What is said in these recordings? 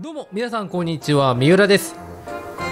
どうも、皆さんこんにちは、三浦です。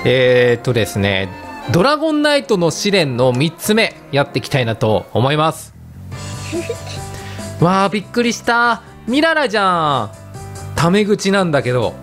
えー、っとですね、ドラゴンナイトの試練の3つ目、やっていきたいなと思います。わー、びっくりした。ミララじゃん。タメ口なんだけど。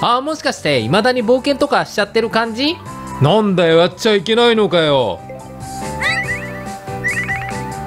あー、もしかして、未だに冒険とかしちゃってる感じ？なんだよ、やっちゃいけないのかよ。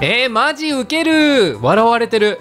えー、マジウケる笑われてる。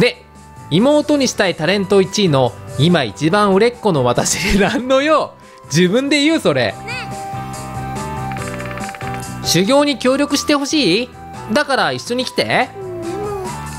で、妹にしたいタレント1位の今一番売れっ子の私 なんのよ自分で言うそれ修行に協力してほしい？だから一緒に来て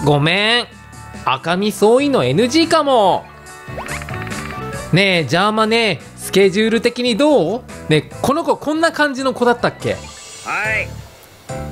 ごめん。赤身相違の NG かも。ねえジャーマねスケジュール的にどう？ねえこの子こんな感じの子だったっけ？はい。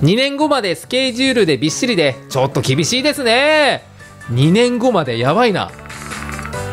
2年後までスケジュールでびっしりでちょっと厳しいですね。2年後までやばいな。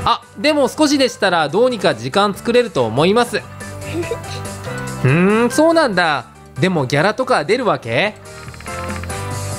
あでも少しでしたらどうにか時間作れると思います。うーんそうなんだ。でもギャラとか出るわけ？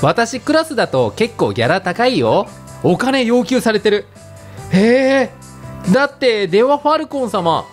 私クラスだと結構ギャラ高いよ。お金要求されてる。へえ。だって電話ファルコン様。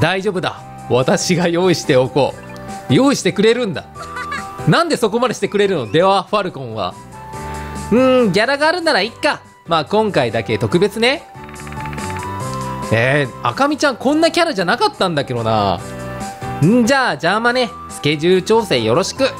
大丈夫だ。私が用意しておこう。用意してくれるんだ。なんでそこまでしてくれるの？デワファルコンは。うんギャラがあるならいっか。まあ今回だけ特別ね。えー、赤みちゃんこんなキャラじゃなかったんだけどな。んじゃあじゃあまね。スケジュール調整よろしく。は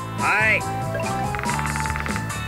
い。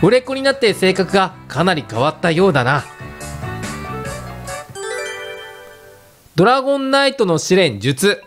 売れっ子になって性格がかなり変わったようだな。ドラゴンナイトの試練術。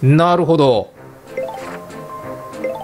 なるほど。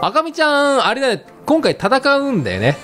赤みちゃんあれだね。今回戦うんだよね。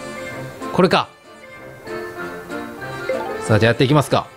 これか。さあじゃあやっていきますか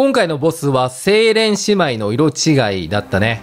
今回のボスは精錬姉妹の色違いだったね。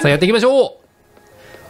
さあやっていきましょ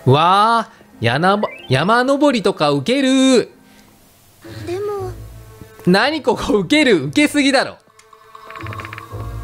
う。わあ山登りとかウケる。でも。何ここウケる？ウケすぎだろ。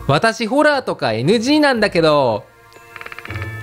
私ホラーとか NG なんだけど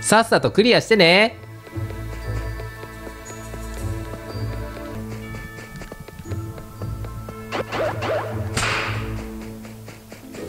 さっさとクリアしてね。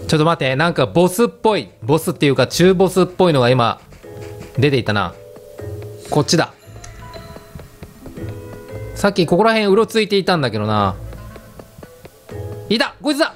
ちょっと待ってなんかボスっぽい。ボスっていうか中ボスっぽいのが今出ていたな。こっちだ。さっきここら辺うろついていたんだけどな。いた！こいつだ！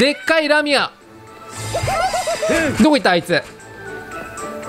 でっかいラミア！どこ行ったあいつ？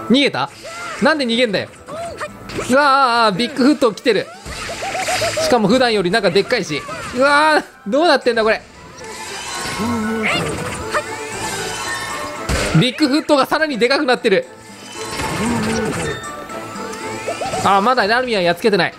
逃げた？なんで逃げんだよ？うわービッグフット来てる。しかも普段よりなんかでっかいし。うわーどうなってんだこれ？ビッグフットがさらにでかくなってる。あーまだラミアンやっつけてない。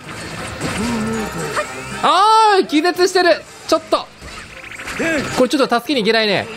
あー気絶してる。ちょっと。これちょっと助けに行けないね。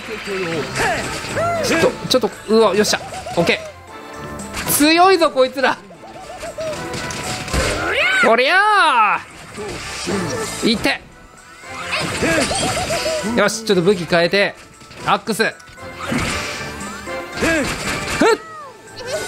ちょっとちょっとうわよっしゃ。オッケー。強いぞこいつら。こりゃあ。いて。よしちょっと武器変えて。アックス。ふっ。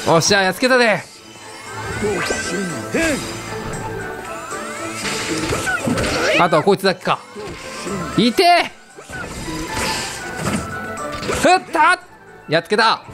おっしゃやっつけたで。あとはこいつだけか。いて。ふったやっつけた。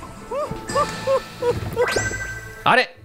あれ？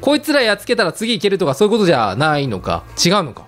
こいつらやっつけたら次いけるとかそういうことじゃないのか？違うのか？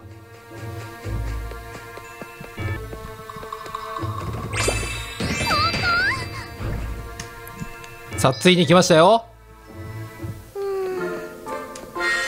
さあついに来ましたよ。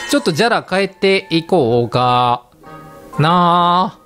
ちょっとジャラ変えていこうか。なあ。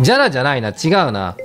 ジャラじゃないな。違うな。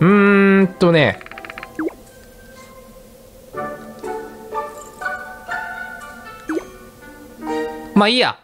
うーんとね。まあいいや。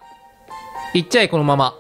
行っちゃえこのまま。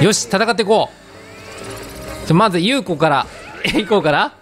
よし戦っていこう。じゃまず優子から。行こうかな。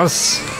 よし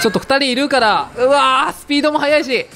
ちょっと2人いるからうわスピードも速いし。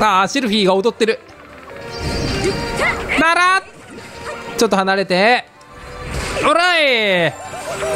あーシルフィーが踊ってる。ならちょっと離れて。おらい。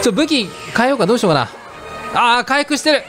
ちょ武器変えようかどうしようかな。あー回復してる。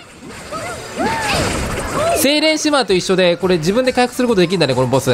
精錬島と一緒でこれ自分で回復することできるんだねこのボス。う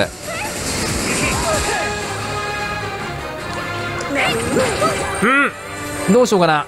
ん。どうしようかな。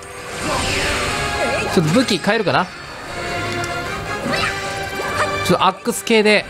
ちょっと武器変えるかな？ちょっとアックス系で。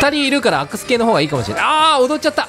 2人いるからアックス系の方がいいかもしれない。ああ踊っちゃった。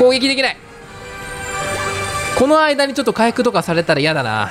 攻撃できない。この間にちょっと回復とかされたら嫌だな。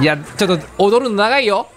いやちょっと踊るの長いよ。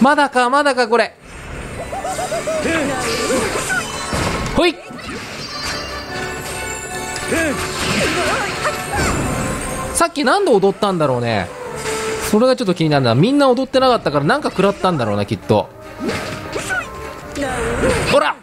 まだかまだかこれ。ほい。さっき何で踊ったんだろうね。それがちょっと気になるな。みんな踊ってなかったからなんか食らったんだろうなきっと。ほら。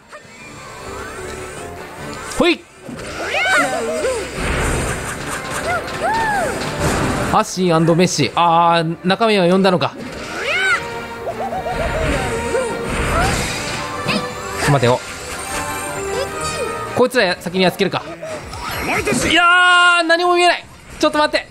ほい。アッシーメッシ。あー中身は呼んだのか。待てよ。こいつら先にやっつけるか。いやー何も見えない。ちょっと待って。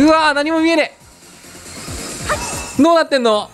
うわー何も見えねえ。どうなってんの？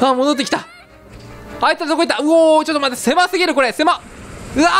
あ戻ってきた。あいつらどこ行った？うおーちょっと待って。狭すぎるこれ。狭。うわ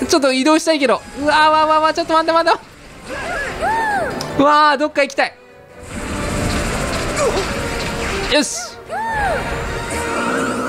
ー。ちょっと移動したいけど。うわーわーわーわー。ちょっと待って待って。うわーどっか行きたい。よし。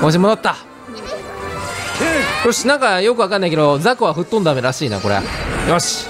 もし戻った。よしなんかよくわかんないけどザコは吹っ飛んだめらしいなこれ。よし。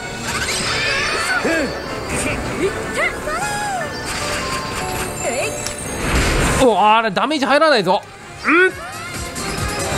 おあれダメージ入らないぞ。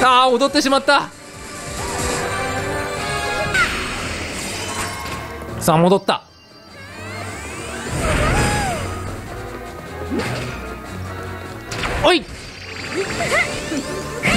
ん。ああ踊ってしまった。さあ戻った。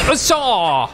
よっしゃ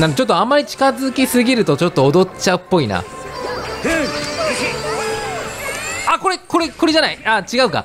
なんちょっとあんまり近づきすぎるとちょっと踊っちゃうっぽいな。あこれこれこれじゃない？あ違うか。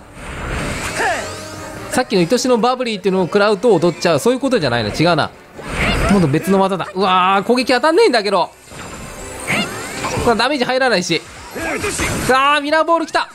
さっきの愛しのバブリーっていうのを食らうと踊っちゃう。そういうことじゃないな。違うな。もっと別の技だ。うわー攻撃当たんないんだけど。ダメージ入らないし。さあミラーボールきた。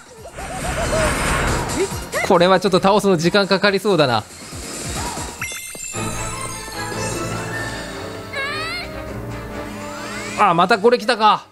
これはちょっと倒すの時間かかりそうだな。あまたこれ来たか。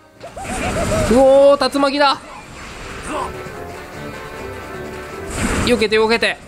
うおー竜巻だ。避けて避けて。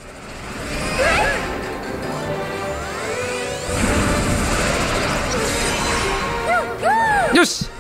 よし。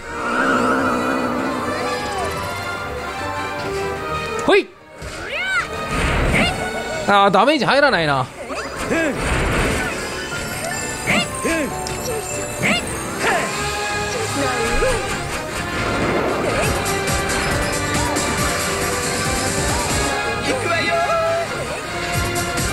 あーダメージ入らないな。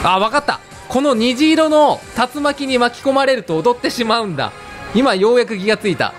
あ分かった。この虹色の竜巻に巻き込まれると踊ってしまうんだ。今ようやく気がついた。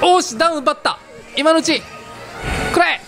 おしダウン奪った今のうち。くらえ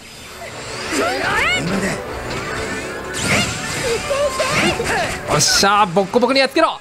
おっしゃボッコボコにやっつけろ。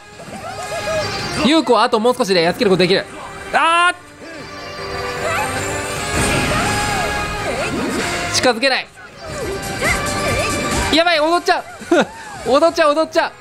優子はあともう少しでやっつけることできる。あー近づけない。やばい踊っちゃう。踊っちゃう踊っちゃう。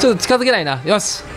ちょっと近づけないな。よし。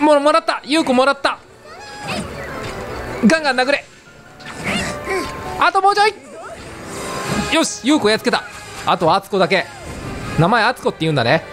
ももらった。優子もらった。ガンガン殴れ。あともうちょい。よし優子やっつけた。あとは敦子だけ。名前敦子って言うんだね。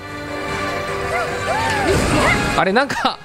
あれなんか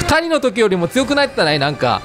2人の時よりも強くなってたね。なんか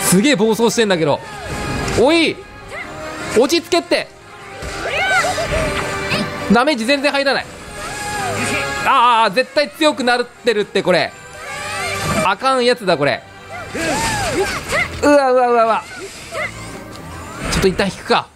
すげえ暴走してんだけど。おい落ち着けって。ダメージ全然入らない。ああ絶対強くなってるってこれ。あかんやつだこれ。うわうわうわうわ。ちょっと一旦引くか。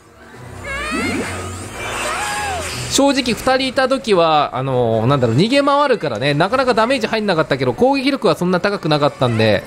正直2人いた時はあのーなんだろう逃げ回るからね。なかなかダメージ入んなかったけど攻撃力はそんな高くなかったんで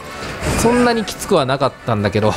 そんなにきつくはなかったんだけど。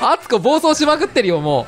あつこ暴走しまくってるよも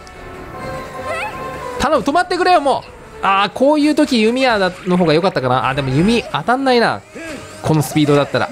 う。頼む止まってくれよもう。ああこういう時弓矢の方が良かったかな。あでも弓当たんないな。このスピードだったら。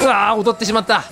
うわー踊ってしまった。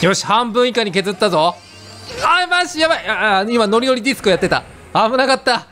よし半分以下に削ったぞ。あーマジやばい。ああ今ノリノリディスコやってた。危なかった。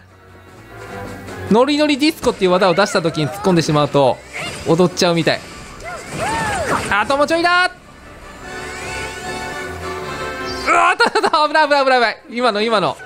ノリノリディスコっていう技を出した時に突っ込んでしまうと踊っちゃうみたい。あともうちょいだ。うわあったあった。危ない危ない危ない今の今の。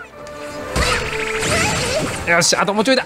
よしあともうちょいだ。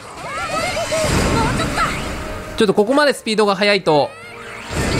ちょっとここまでスピードが速いと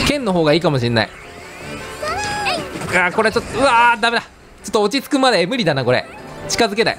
剣の方がいいかもしれない。あこれちょっとうわーダメだ。ちょっと落ち着くまで無理だなこれ。近づけない。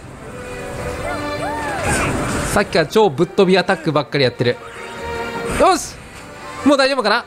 さっきから超ぶっ飛びアタックばっかりやってる。よし！もう大丈夫かな？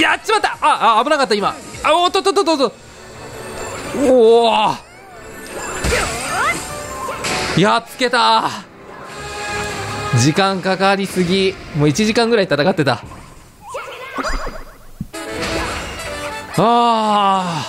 やっちまった！ああ危なかった今。あおっとっとっとっとおおやっつけた。時間かかりすぎ。もう1時間ぐらい戦ってた。あ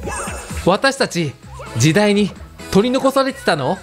ー。私たち時代に取り残されてたの？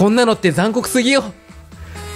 こんなのって残酷すぎよ。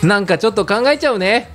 なんかちょっと考えちゃうね。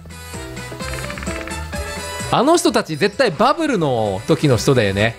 あの人たち絶対バブルの時の人だよね。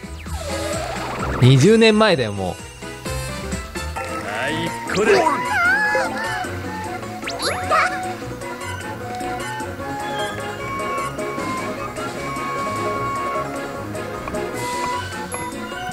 20年前だよもはいこれう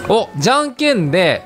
おじゃんけんで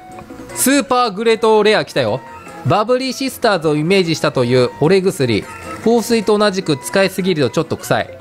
スーパーグレートレア来たよバブリーシスターズをイメージしたという惚れ薬。香水と同じく使いすぎるとちょっと臭い。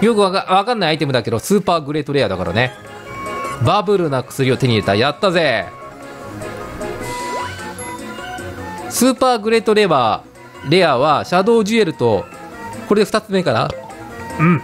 よくわかかんないアイテムだけどスーパーグレートレアだからね。バブルな薬を手に入れた。やったぜ。スーパーグレートレバーレアはシャドウジュエルとこれで2つ目かな？うん。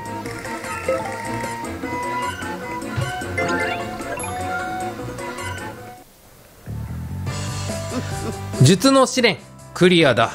術の試練クリアだ。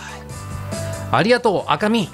ありがとう赤身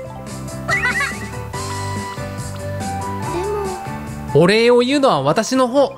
お礼を言うのは私の方。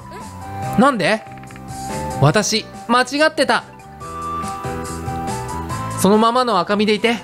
なんで？私間違ってた。そのままの赤身でいて。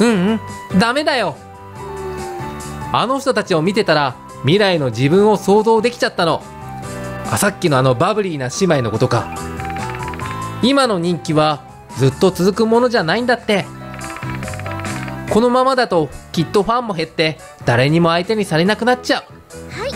うんうん。ダメだよ。あの人たちを見てたら未来の自分を想像できちゃったの。あさっきのあのバブリーな姉妹のことか。今の人気はずっと続くものじゃないんだって。このままだときっとファンも減って誰にも相手にされなくなっちゃう。はい。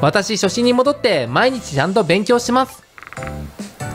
私初心に戻って毎日ちゃんと勉強します。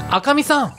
赤見さん。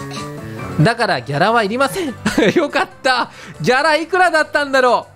だからギャラはいりません。よかった。ギャラいくらだったんだろ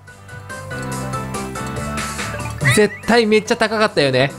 う。絶対めっちゃ高かったよね。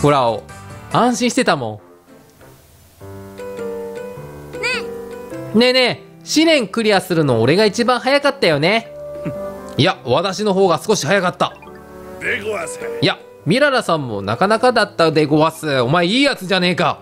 ほらお安心してたもんねえねえ試練クリアするの俺が一番早かったよね。いや私の方が少し早かった。でごわせ。いやミララさんもなかなかだったでごわす。お前いいやつじゃねえか。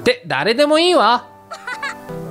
って誰でもいいわ。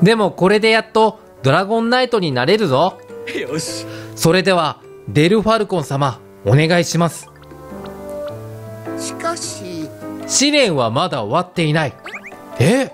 でもこれでやっとドラゴンナイトになれるぞ。よし。それではデルファルコン様お願いします。しかし。試練はまだ終わっていないえ？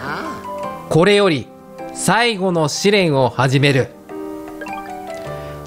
あこれより最後の試練を始める。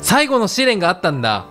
最後の試練があったんだ。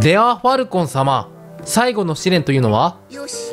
デアファルコン様最後の試練というのは？あよし。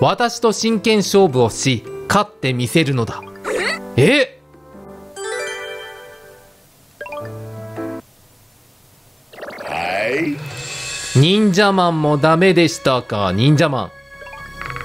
私と真剣勝負をし勝ってみせるのだ。え？はい忍者マンもダメでしたか？忍者マン。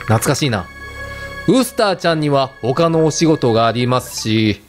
懐かしいな。ウスターちゃんには他のお仕事がありますし。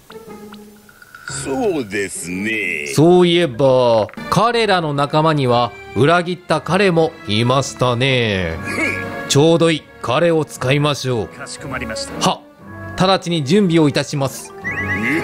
そうですね。そういえば彼らの仲間には裏切った彼もいましたね。ちょうどいい。彼を使いましょう。かしこまりました。は直ちに準備をいたします。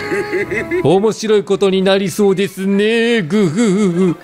面白いことになりそうですね。グフフフ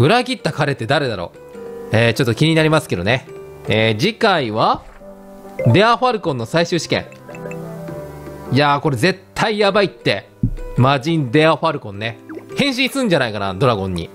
裏切った彼って誰だろう？えー、ちょっと気になりますけどね。えー、次回はデアファルコンの最終試験。いやーこれ絶対やばいって。魔人デアファルコンね。変身すんじゃないかなドラゴンに。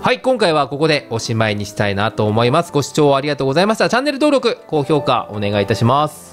はい今回はここでおしまいにしたいなと思います。ご視聴ありがとうございました。チャンネル登録高評価お願いいたします。